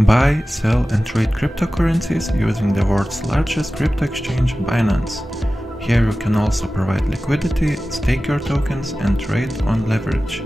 Buy, sell and trade cryptocurrencies using the world's largest crypto exchange Binance. Here you can also provide liquidity, stake your tokens and trade on leverage.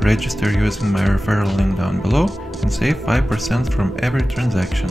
Register using my referral link down below and save 5% from every transaction.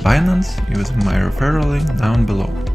Binance using my referral link down below.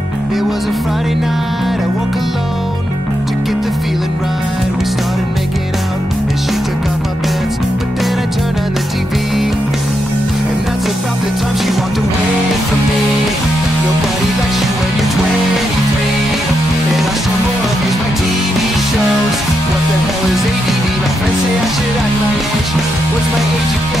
What's my age?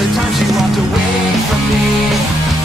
the time she walked away from me.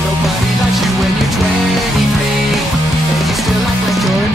Nobody likes you when you're 23 And you still act like you're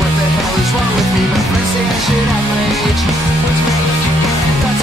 What the hell is wrong with me? My friends say I should act my age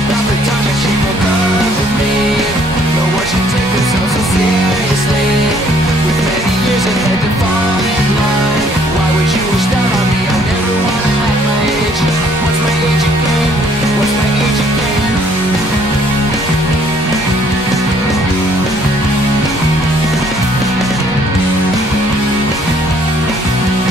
about the time that she broke up with me. No one should take themselves so seriously. With many years ahead